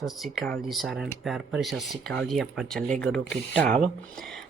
ਸਤਿ ਸ਼੍ਰੀ ਅਕਾਲ ਜੀ ਸਾਰਿਆਂ ਨੂੰ, ਪਿਆਰ ਭਰੀ ਸਤਿ ਸ਼੍ਰੀ ਅਕਾਲ ਜੀ। ਆਪਾਂ ਚੱਲੇ ਗੁਰੂ ਕੀ ਢਾਬ।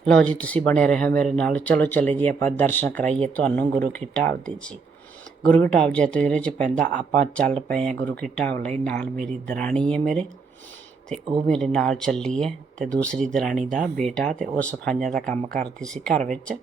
ਲਓ ਜੀ, ਤੁਸੀਂ ਬਣੇ ਰਹੋ ਮੇਰੇ ਨਾਲ। ਚਲੋ, ਚੱਲੇ ਜੀ, ਆਪਾਂ ਦਰਸ਼ਨ ਕਰਾਈਏ ਤੁਹਾਨੂੰ ਗੁਰੂ ਕੀ ਢਾਬ ਦੇ ਜੀ। ਗੁਰੂ ਕੀ ਢਾਬ ਜੈਤੋ ਜ਼ਿਲ੍ਹੇ ਚ ਪੈਂਦਾ, ਆਪਾਂ ਚੱਲ ਪਏ ਆ ਗੁਰੂ ਕੀ ਢਾਬ ਲਈ। ਨਾਲ ਮੇਰੀ ਦਰਾਣੀ ਹੈ ਮੇਰੇ, ਤੇ ਉਹ ਮੇਰੇ ਨਾਲ ਚੱਲੀ ਹੈ, ਤੇ ਦੂਸਰੀ ਦਰਾਣੀ ਦਾ ਬੇਟਾ ਤੇ ਉਹ ਸਫਾਈਆਂ ਦਾ ਕੰਮ ਕਰਦੀ ਸੀ ਘਰ ਵਿੱਚ,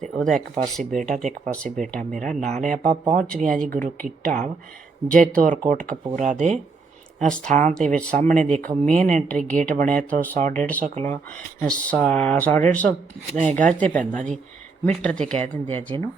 ਤੇ ਉਹਦਾ ਇੱਕ ਪਾਸੇ ਬੇਟਾ ਤੇ ਇੱਕ ਪਾਸੇ ਬੇਟਾ ਮੇਰਾ ਨਾਲ ਹੈ। ਆਪਾਂ ਪਹੁੰਚ ਗਏ ਹਾਂ ਜੀ ਗੁਰੂ ਕੀ ਢਾਬ ਜੈਤੋਰ ਕੋਟ ਕਪੂਰਾ ਦੇ ਸਥਾਨ ਦੇ ਵਿੱਚ ਸਾਹਮਣੇ ਦੇਖੋ ਮੇਨ ਐਂਟਰੀ ਗੇਟ ਬਣਿਆ ਤੋਂ 100 150 ਕਿਲੋ 100 150 ਗਜ ਤੇ ਪੈਂਦਾ ਜੀ, ਮੀਟਰ ਤੇ ਕਹਿ ਦਿੰਦੇ ਆ ਜਿਹਨੂੰ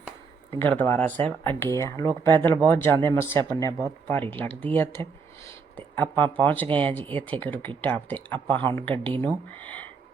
ਗੁਰਦੁਆਰਾ ਸਾਹਿਬ ਅੱਗੇ ਆ। ਲੋਕ ਪੈਦਲ ਬਹੁਤ ਜਾਂਦੇ, ਮੱਸਿਆ ਪੰਨਿਆ ਬਹੁਤ ਭਾਰੀ ਲੱਗਦੀ ਆ ਇੱਥੇ। ਤੇ ਆਪਾਂ ਪਹੁੰਚ ਗਏ ਆ ਜੀ ਇੱਥੇ ਗੁਰੂ ਕੀ ਢਾਬ ਤੇ। ਆਪਾਂ ਹੁਣ ਗੱਡੀ ਨੂੰ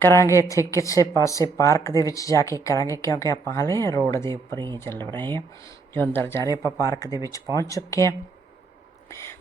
ਕਰਾਂਗੇ ਇੱਥੇ ਕਿਸੇ ਪਾਸੇ ਪਾਰਕ ਦੇ ਵਿੱਚ ਜਾ ਕੇ ਕਰਾਂਗੇ, ਕਿਉਂਕਿ ਆਪਾਂ ਹਲੇ ਰੋਡ ਦੇ ਉੱਪਰ ਹੀ ਚੱਲ ਰਹੇ ਹਾਂ ਜੋ ਅੰਦਰ ਜਾ ਰਹੇ, ਆਪਾਂ ਪਾਰਕ ਦੇ ਵਿੱਚ ਪਹੁੰਚ ਚੁੱਕੇ ਹਾਂ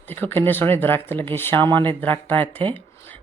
ਦੇਖੋ ਕਿੰਨੇ ਸੋਹਣੇ ਦਰਖਤ ਲੱਗੇ ਸ਼ਾਮਾਂ ਦੇ ਦਰਖਤਾਂ ਇੱਥੇ।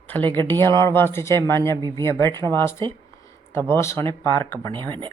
ਥੱਲੇ ਗੱਡੀਆਂ ਲਾਉਣ ਵਾਸਤੇ ਚਾਹੇ ਮਾਈਆਂ ਬੀਬੀਆਂ ਬੈਠਣ ਵਾਸਤੇ ਤਾਂ ਬਹੁਤ ਸੋਹਣੇ ਪਾਰਕ ਬਣੇ ਹੋਏ ਨੇ।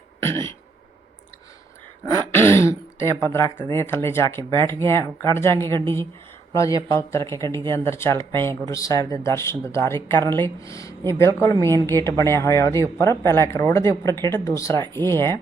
ਤੇ ਆਪਾਂ ਦਰਖਤ ਦੇ ਥੱਲੇ ਜਾ ਕੇ ਬੈਠ ਗਏ ਹਾਂ, ਕੱਢ ਜਾਾਂਗੇ ਗੱਡੀ ਜੀ। ਲਓ ਜੀ ਆਪਾਂ ਉਤਰ ਕੇ ਗੱਡੀ ਦੇ ਅੰਦਰ ਚੱਲ ਪਏ ਹਾਂ ਗੁਰੂ ਸਾਹਿਬ ਦੇ ਦਰਸ਼ਨ ਦਿਦਾਰੇ ਕਰਨ ਲਈ। ਇਹ ਬਿਲਕੁਲ ਮੇਨ ਗੇਟ ਬਣਿਆ ਹੋਇਆ ਉਹਦੇ ਉੱਪਰ। ਪਹਿਲਾ ਇੱਕ ਰੋਡ ਦੇ ਉੱਪਰ ਗੇਟ ਦੂਸਰਾ ਇਹ ਹੈ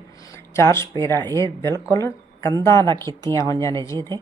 ਚਾਰ ਸਪੇਰਾ। ਇਹ ਬਿਲਕੁਲ ਕੰਧਾਂ ਨਾਲ ਕੀਤੀਆਂ ਹੋਈਆਂ ਨੇ ਜੀ ਇਹਦੇ।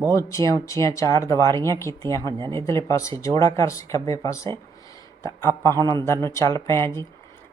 ਬਹੁਤ ਉੱਚੀਆਂ ਉੱਚੀਆਂ ਚਾਰ ਦੀਵਾਰੀਆਂ ਕੀਤੀਆਂ ਹੋਈਆਂ ਨੇ। ਇਧਰਲੇ ਪਾਸੇ ਜੋੜਾ ਘਰ ਸੀ, ਖੱਬੇ ਪਾਸੇ। ਤਾਂ ਆਪਾਂ ਹੁਣ ਅੰਦਰ ਨੂੰ ਚੱਲ ਪਏ ਆ ਜੀ।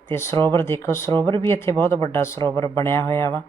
ਤੇ ਸਰੋਵਰ ਦੇਖੋ, ਸਰੋਵਰ ਵੀ ਇੱਥੇ ਬਹੁਤ ਵੱਡਾ ਸਰੋਵਰ ਬਣਿਆ ਹੋਇਆ ਵਾ।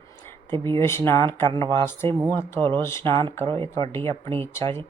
ਤੇ ਵੀ ਇਸ਼ਨਾਨ ਕਰਨ ਵਾਸਤੇ ਮੂੰਹ ਹੱਥ ਧੋ ਲਓ, ਇਸ਼ਨਾਨ ਕਰੋ, ਇਹ ਤੁਹਾਡੀ ਆਪਣੀ ਇੱਛਾ ਜੀ।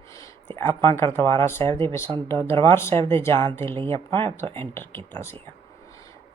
ਤੇ ਆਪਾਂ ਗੁਰਦੁਆਰਾ ਸਾਹਿਬ ਦੇ ਵਿੱਚ ਦਰਬਾਰ ਸਾਹਿਬ ਦੇ ਜਾਣ ਦੇ ਲਈ ਆਪਾਂ ਇੱਥੋਂ ਐਂਟਰ ਕੀਤਾ ਸੀਗਾ।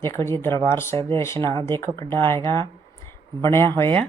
ਦੇਖੋ ਜੀ, ਦਰਬਾਰ ਸਾਹਿਬ ਦੇ ਇਸ਼ਨਾਨ ਦੇਖੋ ਕਿੱਡਾ ਹੈਗਾ, ਬਣਿਆ ਹੋਇਆ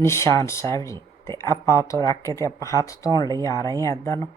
ਨਿਸ਼ਾਨ ਸਾਹਿਬ ਜੀ। ਤੇ ਆਪਾਂ ਉੱਥੋਂ ਰੱਖ ਕੇ ਤੇ ਆਪਾਂ ਹੱਥ ਧੋਣ ਲਈ ਆ ਰਹੇ ਹਾਂ ਇੱਧਰ ਨੂੰ,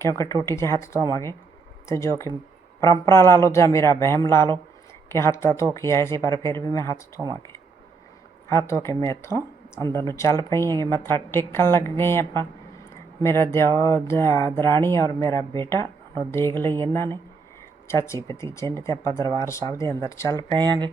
ਕਿਉਂਕਿ ਟੂਟੀ ਤੇ ਹੱਥ ਧੋਵਾਂਗੇ। ਤੇ ਜੋ ਕਿ ਪਰੰਪਰਾ ਲਾ ਲਓ ਜਾਂ ਮੇਰਾ ਵਹਿਮ ਲਾ ਲਓ ਕਿ ਹੱਥ ਤਾਂ ਧੋ ਕੇ ਆਏ ਸੀ, ਪਰ ਫਿਰ ਵੀ ਮੈਂ ਹੱਥ ਧੋਵਾਂਗੇ। ਹੱਥ ਧੋ ਕੇ ਮੈਂ ਇੱਥੋਂ ਅੰਦਰ ਨੂੰ ਚੱਲ ਪਈ ਹੈਗੀ ਮੱਥਾ ਟੇਕਣ ਲੱਗ ਗਏ ਆਪਾਂ। ਮੇਰਾ ਦਿਓ, ਦ- ਦਰਾਣੀ ਔਰ ਮੇਰਾ ਬੇਟਾ ਉਹ ਦੇਖ ਲਈ ਇਹਨਾਂ ਨੇ। ਚਾਚੀ ਭਤੀਜੇ ਨੇ ਤੇ ਆਪਾਂ ਦਰਬਾਰ ਸਾਹਿਬ ਦੇ ਅੰਦਰ ਚੱਲ ਪਏ ਆਂਗੇ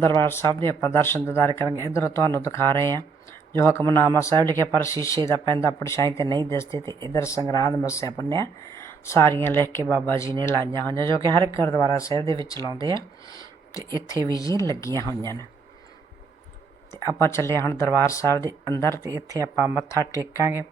ਦਰਬਾਰ ਸਾਹਿਬ ਦੇ ਆਪਾਂ ਦਰਸ਼ਨ ਦਿਦਾਰ ਕਰਾਂਗੇ। ਇਧਰ ਤੁਹਾਨੂੰ ਦਿਖਾ ਰਹੇ ਹਾਂ। ਜੋ ਹਕਮਨਾਮਾ ਸਾਹਿਬ ਲਿਖਿਆ ਪਰ ਸ਼ੀਸ਼ੇ ਦਾ ਪੈਂਦਾ ਪਰਛਾਈ ਤੇ ਨਹੀਂ ਦਿਸਦੇ ਤੇ ਇਧਰ ਸੰਗਰਾਂਦ ਮੱਸਿਆ ਪੰਨਿਆ। ਸਾਰੀਆਂ ਲਿਖ ਕੇ ਬਾਬਾ ਜੀ ਨੇ ਲਾਈਆਂ ਹੋਈਆਂ ਜੋ ਕਿ ਹਰ ਇੱਕ ਗੁਰਦੁਆਰਾ ਸਾਹਿਬ ਦੇ ਵਿੱਚ ਲਾਉਂਦੇ ਆ ਤੇ ਇੱਥੇ ਵੀ ਜੀ ਲੱਗੀਆਂ ਹੋਈਆਂ ਨੇ। ਤੇ ਆਪਾਂ ਚੱਲੇ ਹੁਣ ਦਰਬਾਰ ਸਾਹਿਬ ਦੇ ਅੰਦਰ ਤੇ ਇੱਥੇ ਆਪਾਂ ਮੱਥਾ ਟੇਕਾਂਗੇ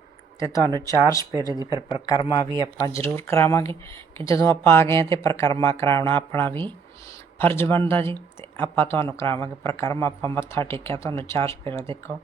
ਤੇ ਤੁਹਾਨੂੰ ਚਾਰ ਸਪੇਰੇ ਦੀ ਫਿਰ ਪ੍ਰਕਰਮਾ ਵੀ ਆਪਾਂ ਜ਼ਰੂਰ ਕਰਾਵਾਂਗੇ ਕਿ ਜਦੋਂ ਆਪਾਂ ਆ ਗਏ ਹਾਂ ਤੇ ਪ੍ਰਕਰਮਾ ਕਰਾਉਣਾ ਆਪਣਾ ਵੀ ਫਰਜ਼ ਬਣਦਾ ਜੀ। ਤੇ ਆਪਾਂ ਤੁਹਾਨੂੰ ਕਰਾਵਾਂਗੇ ਪ੍ਰਕਰਮਾ, ਆਪਾਂ ਮੱਥਾ ਟੇਕਿਆ, ਤੁਹਾਨੂੰ ਚਾਰ ਸਪੇਰਾ ਦੇਖੋ।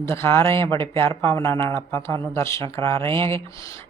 ਦਿਖਾ ਰਹੇ ਹਾਂ, ਬੜੇ ਪਿਆਰ ਭਾਵਨਾ ਨਾਲ ਆਪਾਂ ਤੁਹਾਨੂੰ ਦਰਸ਼ਨ ਕਰਾ ਰਹੇ ਹਾਂਗੇ।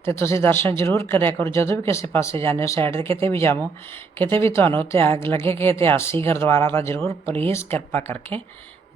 ਤੇ ਤੁਸੀਂ ਦਰਸ਼ਨ ਜ਼ਰੂਰ ਕਰਿਆ ਕਰੋ, ਜਦੋਂ ਵੀ ਕਿਸੇ ਪਾਸੇ ਜਾਂਦੇ ਹੋ ਸਾਈਡ ਤੇ ਕਿਤੇ ਵੀ ਜਾਵੋ, ਕਿਤੇ ਵੀ ਤੁਹਾਨੂੰ ਧਿਆਨ ਲੱਗੇ ਕਿ ਇਤਿਹਾਸੀ ਗੁਰਦੁਆਰਾ ਦਾ ਜ਼ਰੂਰ ਪਲੀਜ਼ ਕਿਰਪਾ ਕਰਕੇ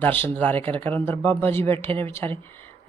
ਦਰਸ਼ਨ ਦਿਦਾਰੇ ਕਰ ਕਰ। ਅੰਦਰ ਬਾਬਾ ਜੀ ਬੈਠੇ ਨੇ ਵਿਚਾਰੇ,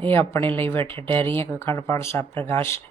ਇਹ ਆਪਣੇ ਲਈ ਬੈਠੇ ਡੈਰੀਆਂ ਕੋਈ ਖੰਡ ਪਾਠ ਸਾਹਿਬ, ਪ੍ਰਕਾਸ਼ ਨੇ।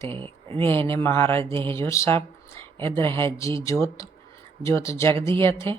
ਤੇ ਇਹ ਨੇ ਮਹਾਰਾਜ ਦੇ ਹਜੂਰ ਸਾਹਿਬ, ਇਧਰ ਹੈ ਜੀ ਜੋਤ ਜੋਤ ਜਗਦੀ ਹੈ ਇੱਥੇ।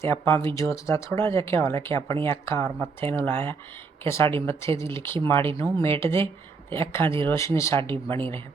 ਤੇ ਆਪਾਂ ਵੀ ਜੋਤ ਦਾ ਥੋੜਾ ਜਿਹਾ ਘਿਓ ਲੈ ਕੇ ਆਪਣੀ ਅੱਖਾਂ ਔਰ ਮੱਥੇ ਨੂੰ ਲਾਇਆ ਕਿ ਸਾਡੀ ਮੱਥੇ ਦੀ ਲਿਖੀ ਮਾੜੀ ਨੂੰ ਮੇਟ ਦੇ ਤੇ ਅੱਖਾਂ ਦੀ ਰੋਸ਼ਨੀ ਸਾਡੀ ਬਣੀ ਰਹੇ।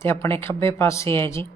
ਤੇ ਆਪਣੇ ਖੱਬੇ ਪਾਸੇ ਹੈ ਜੀ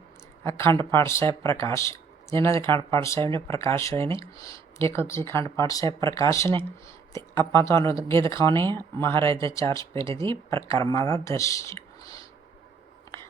ਅਖੰਡ ਪਾਠ ਸਾਹਿਬ ਪ੍ਰਕਾਸ਼। ਜਿਨ੍ਹਾਂ ਦੇ ਅਖੰਡ ਪਾਠ ਸਾਹਿਬ ਨੇ ਪ੍ਰਕਾਸ਼ ਹੋਏ ਨੇ। ਦੇਖੋ ਤੁਸੀਂ ਅਖੰਡ ਪਾਠ ਸਾਹਿਬ ਪ੍ਰਕਾਸ਼ ਨੇ ਤੇ ਆਪਾਂ ਤੁਹਾਨੂੰ ਅੱਗੇ ਦਿਖਾਉਨੇ ਆ ਮਹਾਰਾਜ ਦੇ ਚਾਰ ਸਪੇਰੇ ਦੀ ਪ੍ਰਕਰਮਾ ਦਾ ਦਰਸ਼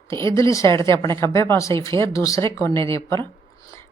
ਤੇ ਇਧਰਲੀ ਸਾਈਡ ਤੇ ਆਪਣੇ ਖੱਬੇ ਪਾਸੇ ਹੀ ਫਿਰ ਦੂਸਰੇ ਕੋਨੇ ਦੇ ਉੱਪਰ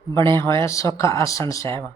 ਬਣਿਆ ਹੋਇਆ ਸੁੱਖ ਆਸਣ ਸਾਹਿਬ।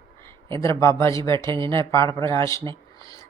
ਇਧਰ ਬਾਬਾ ਜੀ ਬੈਠੇ ਨੇ, ਜਿਨ੍ਹਾਂ ਦੇ ਪਾਠ ਪ੍ਰਕਾਸ਼ ਨੇ।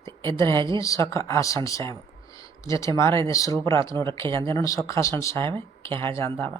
ਤੇ ਇਧਰ ਹੈ ਜੀ ਸੁੱਖ ਆਸਣ ਸਾਹਿਬ। ਜਿੱਥੇ ਮਹਾਰਾਜ ਦੇ ਸਰੂਪ ਰਾਤ ਨੂੰ ਰੱਖੇ ਜਾਂਦੇ ਉਹਨਾਂ ਨੂੰ ਸੁੱਖ ਆਸਣ ਸਾਹਿਬ ਕਿਹਾ ਜਾਂਦਾ ਵਾ।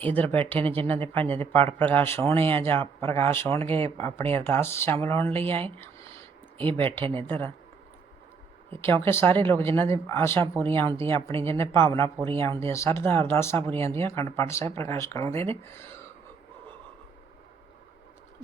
ਇਧਰ ਬੈਠੇ ਨੇ ਜਿਨ੍ਹਾਂ ਦੇ ਭਾਈਆਂ ਦੇ ਪਾਠ ਪ੍ਰਕਾਸ਼ ਹੋਣੇ ਆ, ਜਾਂ ਪ੍ਰਕਾਸ਼ ਹੋਣਗੇ, ਆਪਣੀ ਅਰਦਾਸ ਸ਼ਾਮਲ ਹੋਣ ਲਈ ਆਏ। ਇਹ ਬੈਠੇ ਨੇ ਇਧਰ। ਕਿਉਂਕਿ ਸਾਰੇ ਲੋਕ ਜਿਨ੍ਹਾਂ ਦੀ ਆਸ਼ਾ ਪੂਰੀਆਂ ਹੁੰਦੀਆਂ, ਆਪਣੀ ਜਿਹਨੇ ਭਾਵਨਾ ਪੂਰੀਆਂ ਹੁੰਦੀਆਂ ਸਰਦਾ ਅਰਦਾਸਾਂ ਪੂਰੀਆਂ ਹੁੰਦੀਆਂ, ਅਖੰਡ ਪਾਠ ਸਾਹਿਬ ਪ੍ਰਕਾਸ਼ ਕਰਾਉਂਦੇ ਨੇ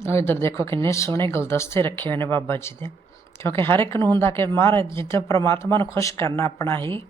ਉਹ ਇੱਧਰ ਦੇਖੋ ਕਿੰਨੇ ਸੋਹਣੇ ਗੁਲਦਸਤੇ ਰੱਖੇ ਹੋਏ ਨੇ ਬਾਬਾ ਜੀ ਦੇ। ਕਿਉਂਕਿ ਹਰ ਇੱਕ ਨੂੰ ਹੁੰਦਾ ਕਿ ਮਹਾਰਾਜ ਜਿੱਦਾਂ ਪ੍ਰਮਾਤਮਾ ਨੂੰ ਖੁਸ਼ ਕਰਨਾ ਆਪਣਾ ਹੀ,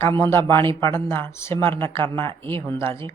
ਕੰਮ ਹੁੰਦਾ ਬਾਣੀ ਪੜਨ ਦਾ, ਸਿਮਰਨ ਕਰਨਾ, ਇਹ ਹੁੰਦਾ ਜੀ।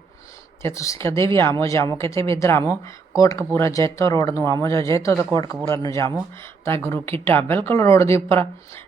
ਤੇ ਤੁਸੀਂ ਕਦੇ ਵੀ ਆਮੋ ਜਾਮੋ ਕਿਤੇ ਵੀ ਇੱਧਰ ਆਮੋ ਕੋਟਕਪੂਰਾ ਜੈਤੋ ਰੋਡ ਨੂੰ ਆਮੋ ਜਾਂ ਜੈਤੋ ਤੋਂ ਕੋਟਕਪੂਰਾ ਨੂੰ ਜਾਮੋ ਤਾਂ ਗੁਰੂ ਕੀ ਢਾਬ ਬਿਲਕੁਲ ਰੋਡ ਦੇ ਉੱਪਰ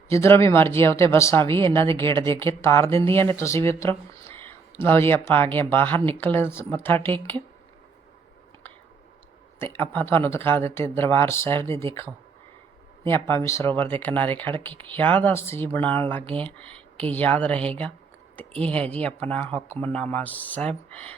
ਜਿੱਧਰੋਂ ਵੀ ਮਰਜ਼ੀ ਆਓ ਤੇ ਬੱਸਾਂ ਵੀ ਇਹਨਾਂ ਦੇ ਗੇਟ ਦੇ ਅੱਗੇ ਤਾਰ ਦਿੰਦੀਆਂ ਨੇ ਤੁਸੀਂ ਵੀ ਉਤਰੋ। ਲਓ ਜੀ, ਆਪਾਂ ਆ ਗਏ ਹਾਂ ਬਾਹਰ, ਨਿਕਲ ਮੱਥਾ ਟੇਕ ਕੇ। ਆਪਾਂ ਤੁਹਾਨੂੰ ਦਿਖਾ ਦਿੱਤੇ ਦਰਬਾਰ ਸਾਹਿਬ ਦੇ ਦੇਖੋ। ਨੇ ਆਪਾਂ ਵੀ ਸਰੋਵਰ ਦੇ ਕਿਨਾਰੇ ਖੜ ਕੇ ਇੱਕ ਯਾਦ ਵਾਸਤੇ ਜੀ ਬਣਾਉਣ ਲੱਗੇ ਆ ਕਿ ਯਾਦ ਰਹੇਗਾ। ਤੇ ਇਹ ਹੈ ਜੀ ਆਪਣਾ ਹੁਕਮਨਾਮਾ ਸਾਹਿਬ।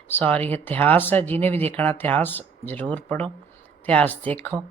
ਸੌਰੀ ਇਤਿਹਾਸ ਹੈ, ਜਿਹਨੇ ਵੀ ਦੇਖਣਾ ਇਤਿਹਾਸ ਜ਼ਰੂਰ ਪੜੋ ਇਤਿਹਾਸ ਦੇਖੋ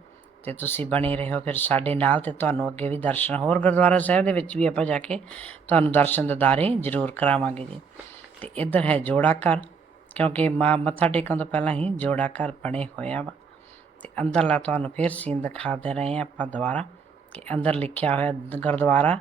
ਤੇ ਤੁਸੀਂ ਬਣੇ ਰਹੋ ਫਿਰ ਸਾਡੇ ਨਾਲ ਤੇ ਤੁਹਾਨੂੰ ਅੱਗੇ ਵੀ ਦਰਸ਼ਨ ਹੋਰ ਗੁਰਦੁਆਰਾ ਸਾਹਿਬ ਦੇ ਵਿੱਚ ਵੀ ਆਪਾਂ ਜਾ ਕੇ ਤੁਹਾਨੂੰ ਦਰਸ਼ਨ ਦਿਦਾਰੇ ਜ਼ਰੂਰ ਕਰਾਵਾਂਗੇ ਜੀ। ਤੇ ਇੱਧਰ ਹੈ ਜੋੜਾ ਘਰ ਕਿਉਂਕਿ ਮਾਂ, ਮੱਥਾ ਟੇਕਣ ਤੋਂ ਪਹਿਲਾਂ ਹੀ ਜੋੜਾ ਘਰ ਬਣੇ ਹੋਇਆ ਵਾ। ਤੇ ਅੰਦਰਲਾ ਤੁਹਾਨੂੰ ਫਿਰ ਸੀਨ ਦਿਖਾ ਦੇ ਰਹੇ ਹਾਂ ਆਪਾਂ ਦੁਬਾਰਾ ਕਿ ਅੰਦਰ ਲਿਖਿਆ ਹੋਇਆ ਗੁਰਦੁਆਰਾ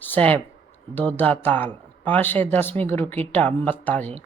ਸਾਹਿਬ ਦੋਦਾ ਤਾਲ ਪਾਸ਼ੇ ਦਸਵੀਂ ਗੁਰੂ ਕੀ ਢਾਬ ਮੱਤਾ ਜੀ।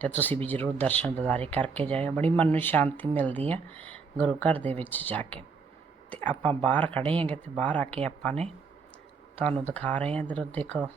ਤੇ ਤੁਸੀਂ ਵੀ ਜ਼ਰੂਰ ਦਰਸ਼ਨ ਦਿਦਾਰੇ ਕਰਕੇ ਜਾਇਓ, ਬੜੀ ਮਨ ਨੂੰ ਸ਼ਾਂਤੀ ਮਿਲਦੀ ਆ ਗੁਰੂ ਘਰ ਦੇ ਵਿੱਚ ਜਾ ਕੇ। ਤੇ ਆਪਾਂ ਬਾਹਰ ਖੜੇ ਹਾਂਗੇ ਤੇ ਬਾਹਰ ਆ ਕੇ ਆਪਾਂ ਨੇ ਤੁਹਾਨੂੰ ਦਿਖਾ ਰਹੇ ਹਾਂ ਇਧਰ ਦੇਖੋ।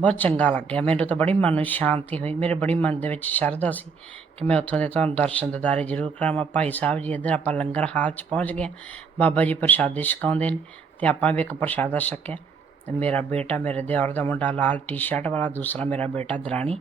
ਬਹੁਤ ਚੰਗਾ ਲੱਗਿਆ। ਮੈਨੂੰ ਤਾਂ ਬੜੀ ਮਨ ਨੂੰ ਸ਼ਾਂਤੀ ਹੋਈ। ਮੇਰੇ ਬੜੀ ਮਨ ਦੇ ਵਿੱਚ ਸ਼ਰਧਾ ਸੀ ਕਿ ਮੈਂ ਉੱਥੋਂ ਦੇ ਤੁਹਾਨੂੰ ਦਰਸ਼ਨ ਦਿਦਾਰੇ ਜ਼ਰੂਰ ਕਰਾਵਾਂ। ਭਾਈ ਸਾਹਿਬ ਜੀ, ਇੱਧਰ ਆਪਾਂ ਲੰਗਰ ਹਾਲ 'ਚ ਪਹੁੰਚ ਗਏ ਬਾਬਾ ਜੀ ਪ੍ਰਸ਼ਾਦੇ ਛਕਾਉਂਦੇ ਨੇ ਤੇ ਆਪਾਂ ਵੀ ਇੱਕ ਪ੍ਰਸ਼ਾਦਾ ਛਕਿਆ। ਤੇ ਮੇਰਾ ਬੇਟਾ, ਮੇਰੇ ਦਿਓਰ ਦਾ ਮੁੰਡਾ ਲਾਲ ਟੀ-ਸ਼ਰਟ ਵਾਲਾ, ਦੂਸਰਾ ਮੇਰਾ ਬੇਟਾ ਦਰਾਣੀ,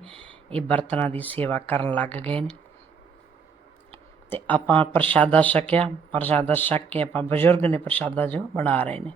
ਇਹ ਬਰਤਨਾਂ ਦੀ ਸੇਵਾ ਕਰਨ ਲੱਗ ਗਏ ਨੇ। ਤੇ ਆਪਾਂ ਪ੍ਰਸ਼ਾਦਾ ਛਕਿਆ। ਪ੍ਰਸ਼ਾਦਾ ਛਕ ਕੇ ਆਪਾਂ ਬਜ਼ੁਰਗ ਨੇ ਪ੍ਰਸ਼ਾਦਾ ਜੋ ਬਣਾ ਰਹੇ ਨੇ।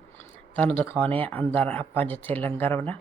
ਤੁਹਾਨੂੰ ਦਿਖਾਉਣੇ ਆ ਅੰਦਰ ਆਪਾਂ ਜਿੱਥੇ ਲੰਗਰ ਬਣਾ।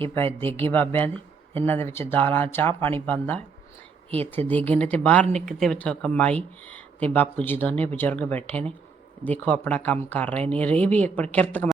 ਇਹ ਪਏ ਦੇਗੇ ਬਾਬਿਆਂ ਦੇ। ਇਹਨਾਂ ਦੇ ਵਿੱਚ ਦਾਲਾਂ, ਚਾਹ ਪਾਣੀ ਪਾਉਂਦਾ ਇਹ ਇੱਥੇ ਦੇਗੇ ਨੇ ਤੇ ਬਾਹਰ ਨਿਕਤੇ ਵਿੱਚ ਕਮਾਈ ਤੇ ਬਾਪੂ ਜੀ ਦੋਨੇ ਬਜ਼ੁਰਗ ਬੈਠੇ ਨੇ। ਦੇਖੋ ਆਪਣਾ ਕੰਮ ਕਰ ਰਹੇ ਨੇ। ਇਹ ਵੀ ਇੱਕ ਕਿਰਤ